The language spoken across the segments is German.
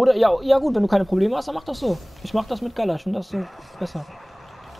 Oder, ja, ja gut, wenn du keine Probleme hast, dann mach das so. Ich mach das mit Galasch und das so besser.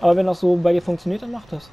Aber wenn das so bei dir funktioniert, dann mach das.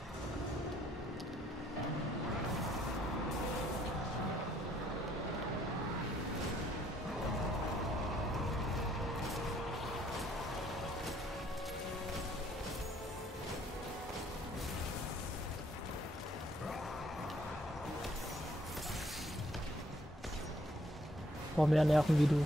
Boah, mehr Nerven wie du.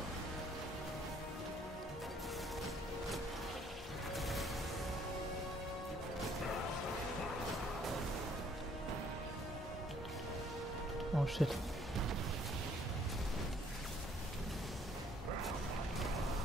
Oh shit.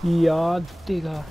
Ja, Digga.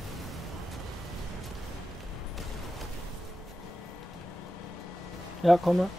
Ja, komme.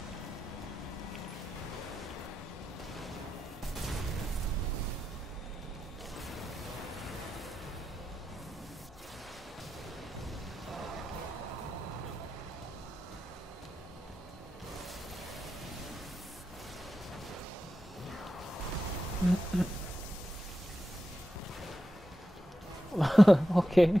okay.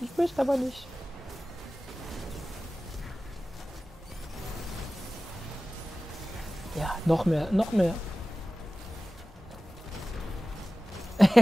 Ich möchte aber nicht. Ja, noch mehr, noch mehr.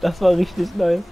das war richtig nice.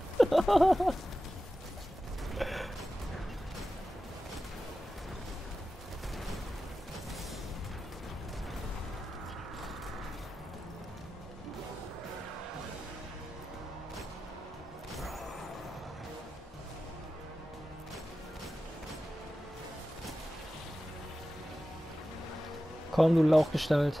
Komm, du Lauchgestalt.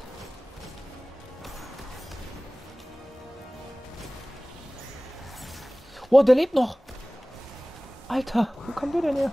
Oh, der lebt noch. Alter, wo kommt der denn her?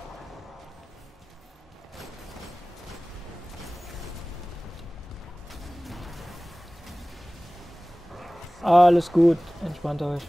Alles gut, entspannt euch.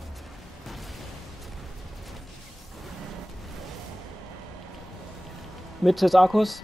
Mitte des Akkus.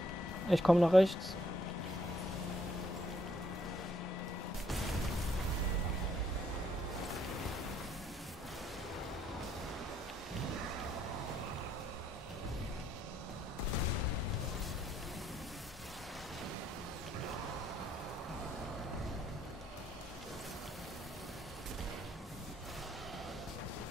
Ich komme nach rechts.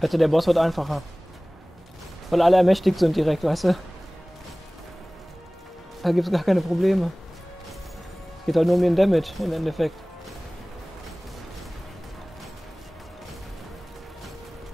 Wette, der Boss wird einfacher. Weil alle ermächtigt sind direkt, weißt du? Da gibt es gar keine Probleme. Es geht halt nur um den Damage im Endeffekt.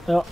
Ja.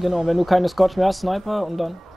Genau, wenn du keine Scotch mehr hast, Sniper und dann.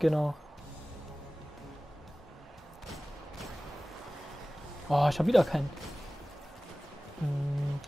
Genau. Oh, ich habe wieder keinen. Hm.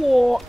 Boah.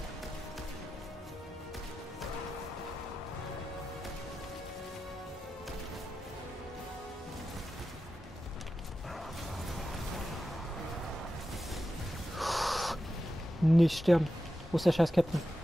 Nicht sterben. Wo ist der scheiß Captain?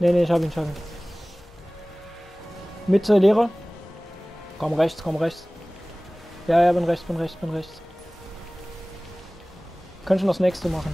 Nee, nee, ich hab ihn, ich hab ihn. Mitte, Leere. Komm rechts, komm rechts. Ja, ja, bin rechts, bin rechts, bin rechts. Können schon das nächste machen.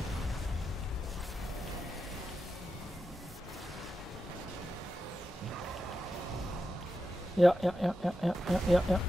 Ja, ja, ja, ja, ja, ja, ja, ja.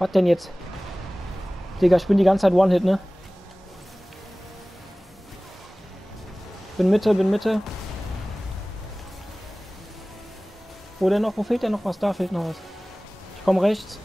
Was denn jetzt? Digga, ich bin die ganze Zeit One-Hit, ne? Bin Mitte, bin Mitte. Wo denn noch? Wo fehlt denn noch was? Da fehlt noch was. Ich komme rechts.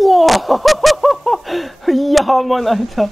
Wow. Ja, Mann, Alter.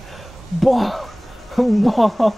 Boah. Boah.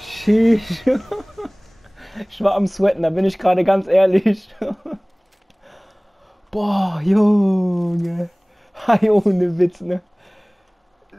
Sheesh. Ich war am Sweaten, da bin ich gerade ganz ehrlich. Boah, Junge. Hi, ohne Witz, ne?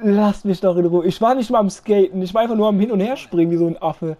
Lass mich doch in Ruhe. Ich war nicht mal am Skaten. Ich war einfach nur am Hin- und Herspringen wie so ein Affe.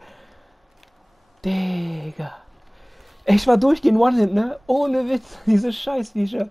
Digga. Ich war durchgehend One-Hit, ne? Ohne Witz. Diese Scheißviecher.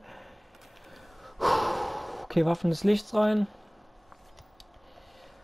Okay, Waffen des Lichts rein.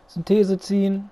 Synthese ziehen.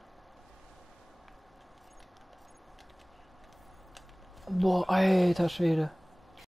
Boah, alter Schwede.